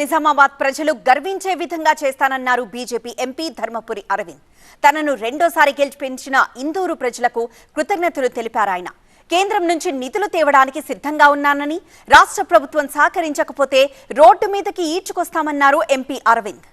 నిజామాబాద్ ప్రజలు గర్వించే విధంగా చేస్తానన్నారు బీజేపీ ఎంపీ ధర్మపురి అరవింద్. తనను రెండోసారి గెలిపించిన ఇందూరు ప్రజలకు కృతజ్ఞతలు తెలిపారు ఆయన. కేంద్రం నుంచి నిధులు తేవడానికి సిద్ధంగా ఉన్నానని రాష్ట్ర ప్రభుత్వం సహకరించకపోతే రోడ్డు మీదకి ఈడ్చుకొస్తామన్నారు MP Arvind.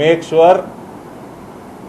Make sure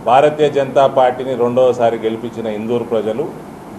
Bharatiya Janata పార్టీని రెండవసారి గెలిపించిన ఇందూరు ప్రజలు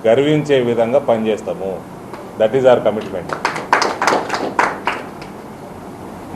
గర్వించే విధంగా పనిచేస్తాము. దట్ ఈజ్ అవర్ కమిట్మెంట్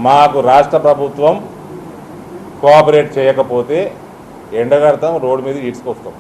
మాకు రాష్ట్ర ప్రభుత్వం కోఆపరేట్ చేయకపోతే ఎండగడతాం రోడ్డు మీద ఈడ్చుకొస్తాం.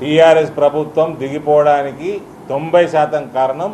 టీఆర్ఎస్ ప్రభుత్వం దిగిపోవడానికి తొంభై శాతం కారణం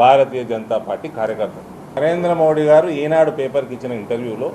భారతీయ జనతా పార్టీ కార్యకర్తలు. నరేంద్ర మోడీ గారు ఈనాడు పేపర్కి ఇచ్చిన ఇంటర్వ్యూలో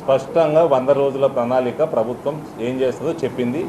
స్పష్టంగా వంద రోజుల ప్రణాళిక ప్రభుత్వం ఏం చేస్తుందో చెప్పింది.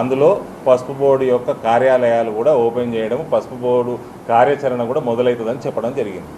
అందులో పసుపు బోర్డు యొక్క కార్యాలయాలు కూడా ఓపెన్ చేయడం పసుపు బోర్డు కార్యాచరణ కూడా మొదలవుతుందని చెప్పడం జరిగింది.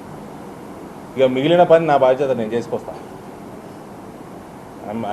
ఇక మిగిలిన పని నా బాధ్యత నేను చేసుకొస్తా.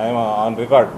ఐఎమ్ ఆన్ రికార్డ్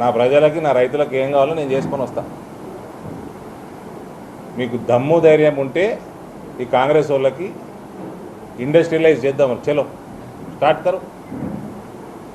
నా ప్రజలకి నా రైతులకు ఏం కావాలో నేను చేసుకొని వస్తాను మీకు దమ్ము ధైర్యం ఉంటే ఈ కాంగ్రెస్ వాళ్ళకి ఇండస్ట్రియలైజ్ చేద్దాం. చలో స్టార్ట్ కరు.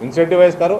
ఇన్సెంటివైజ్ కరు.